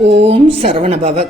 ஓம் சரவணபவ.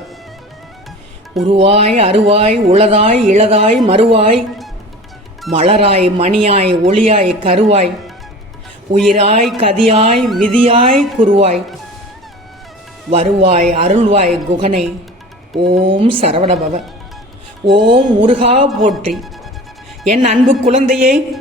உருவாய் அருவாய் உளதாய் இளதாய் மறுவாய் மலராய் மணியாய் ஒளியாய் கருவாய் உயிராய் கதியாய் விதியாய் குருவாய் வருவாய் அருள்வாய் குகனை ஓம் சரவணபவ. ஓம் முருகா போற்றி. என் அன்பு குழந்தையே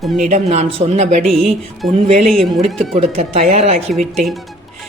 உன்னிடம் நான் சொன்னபடி உன் வேலையை முடித்துக் கொடுக்க தயாராகிவிட்டேன்.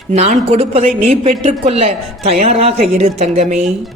நான் கொடுப்பதை நீ பெற்றுக்கொள்ள தயாராக இரு தங்கமே.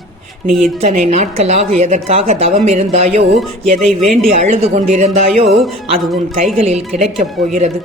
நீ இத்தனை நாட்களாக எதற்காக தவம் இருந்தாயோ எதை வேண்டி அழுது கொண்டிருந்தாயோ அது உன் கைகளில் கிடைக்கப் போகிறது.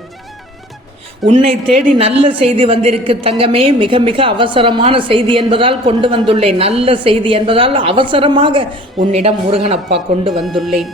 உன்னை தேடி நல்ல செய்தி வந்திருக்கு தங்கமே. மிக மிக அவசரமான செய்தி என்பதால் கொண்டு வந்துள்ளேன். நல்ல செய்தி என்பதால் அவசரமாக உன்னிடம் முருகனப்பா கொண்டு வந்துள்ளேன்.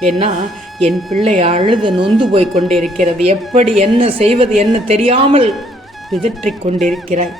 ஏன்னா என் பிள்ளை அழுது நொந்து போய் கொண்டிருக்கிறது. எப்படி என்ன செய்வது என்ன தெரியாமல் பிதற்றிக் கொண்டிருக்கிறாய்.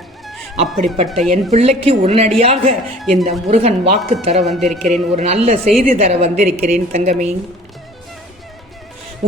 அப்படிப்பட்ட என் பிள்ளைக்கு உடனடியாக இந்த முருகன் வாக்கு தர வந்திருக்கிறேன். ஒரு நல்ல செய்தி தர வந்திருக்கிறேன் தங்கமே.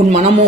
உன் மனமோ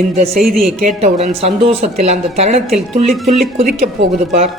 இந்த செய்தியை கேட்டவுடன் சந்தோஷத்தில் அந்த தருணத்தில் துள்ளி துள்ளி குதிக்கப் போகுது பார்.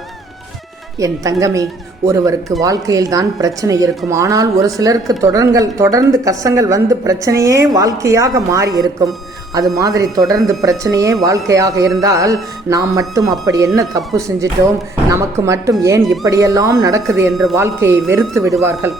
என் தங்கமே ஒருவருக்கு வாழ்க்கையில் தான் பிரச்சனை இருக்கும். ஆனால் ஒரு சிலருக்கு தொடர்கள் தொடர்ந்து கஷ்டங்கள் வந்து பிரச்சனையே வாழ்க்கையாக மாறி இருக்கும். அது மாதிரி தொடர்ந்து பிரச்சனையே வாழ்க்கையாக இருந்தால் நாம் மட்டும் அப்படி என்ன தப்பு செஞ்சிட்டோம்? நமக்கு மட்டும் ஏன் இப்படியெல்லாம் நடக்குது என்று வாழ்க்கையை வெறுத்து விடுவார்கள்.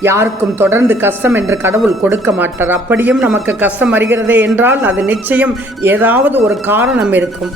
யாருக்கும் தொடர்ந்து கஷ்டம் என்று கடவுள் கொடுக்க மாட்டார். அப்படியும் நமக்கு கஷ்டம் வருகிறதே என்றால் அது நிச்சயம் ஏதாவது ஒரு காரணம் இருக்கும்.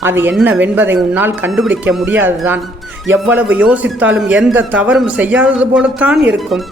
அது என்னவென்பதை உன்னால் கண்டுபிடிக்க முடியாதுதான். எவ்வளவு யோசித்தாலும் எந்த தவறும் செய்யாதது போலத்தான் இருக்கும்.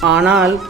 ஆனால்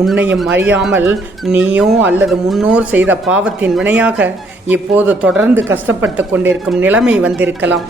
உன்னையும் அறியாமல் நீயோ அல்லது முன்னோர் செய்த பாவத்தின் வினையாக இப்போது தொடர்ந்து கஷ்டப்பட்டு கொண்டிருக்கும் நிலைமை வந்திருக்கலாம்.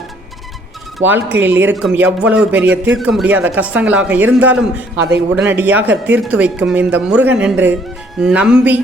வாழ்க்கையில் இருக்கும் எவ்வளவு பெரிய தீர்க்க முடியாத கஷ்டங்களாக இருந்தாலும் அதை உடனடியாக தீர்த்து வைக்கும் இந்த முருகன் என்று நம்பி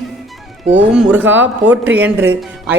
ஓம் முருகா போற்று என்று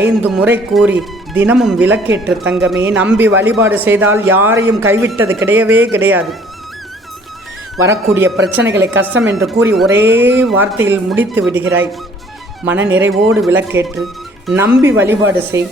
ஐந்து முறை கூறி தினமும் விளக்கேற்று தங்கமே நம்பி வழிபாடு செய்தால் யாரையும் கைவிட்டது கிடையவே கிடையாது. வரக்கூடிய பிரச்சனைகளை கஷ்டம் என்று கூறி ஒரே வார்த்தையில் முடித்து விடுகிறாய். மன நிறைவோடு விளக்கேற்று நம்பி வழிபாடு செய்.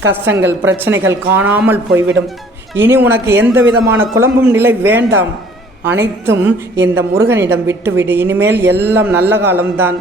கஷ்டங்கள் பிரச்சனைகள் காணாமல் போய்விடும். இனி உனக்கு எந்த விதமான குழம்பும் நிலை வேண்டாம். அனைத்தும் இந்த முருகனிடம் விட்டுவிடு. இனிமேல் எல்லாம் நல்ல காலம்தான்.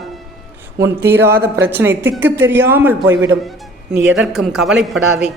உன் தீராத பிரச்சனை திக்கு தெரியாமல் போய்விடும். நீ எதற்கும் கவலைப்படாதே.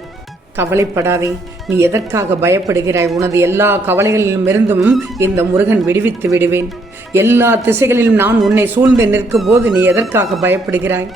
கவலைப்படாதே. நீ எதற்காக பயப்படுகிறாய்? உனது எல்லா கவலைகளிலும் இருந்தும் இந்த முருகன் விடுவித்து விடுவேன். எல்லா திசைகளிலும் நான் உன்னை சூழ்ந்து நிற்கும் போது நீ எதற்காக பயப்படுகிறாய்?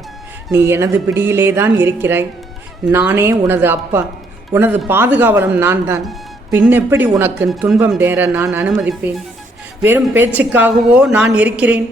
நீ எனது பிடியிலே தான் இருக்கிறாய். நானே உனது அப்பா. உனது பாதுகாவலம் நான் தான் பின்னெப்படி உனக்கு துன்பம் நேர நான் அனுமதிப்பேன்? வெறும் பேச்சுக்காகவோ நான் இருக்கிறேன்?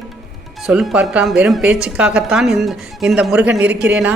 சொல் பார்க்கலாம். வெறும் பேச்சுக்காகத்தான் இந்த இந்த முருகன் இருக்கிறேனா?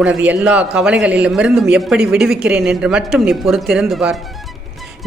உனது எல்லா கவலைகளிலுமிருந்தும் எப்படி விடுவிக்கிறேன் என்று மட்டும் நீ பொறுத்திருந்து பார்.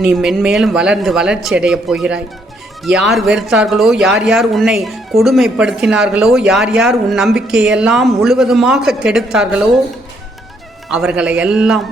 நீ மென்மேலும் வளர்ந்து வளர்ச்சி அடையப் போகிறாய். யார் வெறுத்தார்களோ யார் யார் உன்னை கொடுமைப்படுத்தினார்களோ யார் யார் உன் நம்பிக்கையெல்லாம் முழுவதுமாக கெடுத்தார்களோ அவர்களை எல்லாம்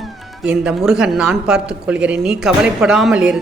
இந்த முருகன் நான் பார்த்து கொள்கிறேன். நீ கவலைப்படாமல் இரு.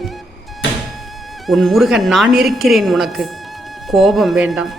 உன் முருகன் நான் இருக்கிறேன் உனக்கு. கோபம் வேண்டாம்.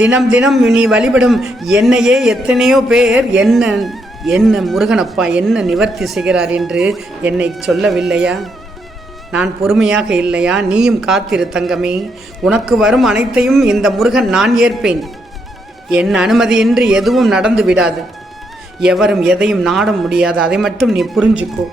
தினம் தினம் நீ வழிபடும் என்னையே எத்தனையோ பேர் என்ன என்ன முருகனப்பா என்ன நிவர்த்தி செய்கிறார் என்று என்னை சொல்லவில்லையா? நான் பொறுமையாக இல்லையா? நீயும் காத்திரு தங்கமே. உனக்கு வரும் அனைத்தையும் இந்த முருகன் நான் ஏற்பேன். என் அனுமதியின்றி எதுவும் நடந்து விடாது. எவரும் எதையும் நாட முடியாது. அதை மட்டும் நீ புரிஞ்சுக்கோ.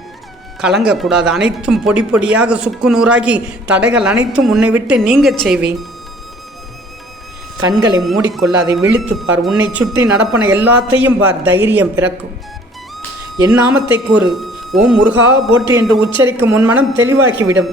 கலங்கக்கூடாது. அனைத்தும் பொடி பொடியாக சுக்கு நூறாகி தடைகள் அனைத்தும் உன்னை விட்டு நீங்கள் செய்வேன். கண்களை மூடிக்கொள்ளாதை விழித்து பார். உன்னை சுற்றி நடப்பன எல்லாத்தையும் பார். தைரியம் பிறக்கும். என் நாமத்தை கூறு. ஓம் முருகா போற்றி என்று உச்சரிக்கும் உன் மனம் தெளிவாகிவிடும்.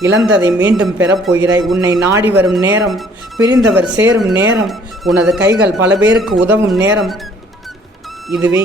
இழந்ததை மீண்டும் பெறப்போகிறாய். உன்னை நாடி வரும் நேரம் பிரிந்தவர் சேரும் நேரம் உனது கைகள் பல பேருக்கு உதவும் நேரம். இதுவே.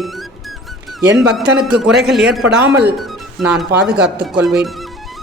என் பக்தனுக்கு குறைகள் ஏற்படாமல் நான் பாதுகாத்து கொள்வேன்.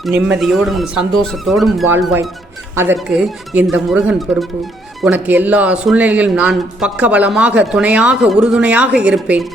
நிம்மதியோடும் சந்தோஷத்தோடும் வாழ்வாய். அதற்கு இந்த முருகன் பொறுப்பு. உனக்கு எல்லா சூழ்நிலையிலும் நான் பக்கபலமாக துணையாக உறுதுணையாக இருப்பேன்.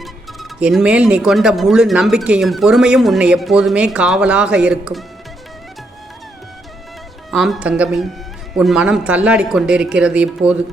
என்மேல் நீ கொண்ட முழு நம்பிக்கையும் பொறுமையும் உன்னை எப்போதுமே காவலாக இருக்கும். ஆம் தங்கமே உன் மனம் தள்ளாடி கொண்டிருக்கிறது இப்போது.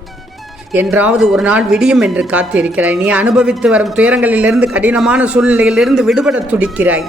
என்றாவது ஒரு நாள் விடியும் என்று காத்திருக்கிறாய். நீ அனுபவித்து வரும் துயரங்களிலிருந்து கடினமான சூழ்நிலையிலிருந்து விடுபட துடிக்கிறாய்.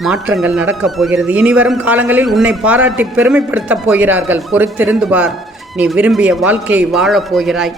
மாற்றங்கள் நடக்கப் போகிறது. இனிவரும் காலங்களில் உன்னை பாராட்டி பெருமைப்படுத்தப் போகிறார்கள். பொறுத்திருந்து பார். நீ விரும்பிய வாழ்க்கையை வாழப்போகிறாய்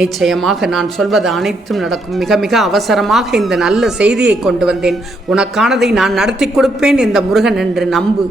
நிச்சயமாக நான் சொல்வது அனைத்தும் நடக்கும். மிக மிக அவசரமாக இந்த நல்ல செய்தியை கொண்டு வந்தேன். உனக்கானதை நான் நடத்தி கொடுப்பேன் இந்த முருகன் என்று நம்பு.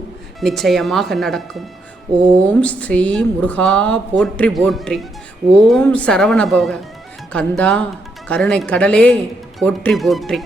நிச்சயமாக நடக்கும். ஓம் ஸ்ரீ முருகா போற்றி போற்றி. ஓம் சரவணபவ கந்தா கருணை கடலே போற்றி போற்றி.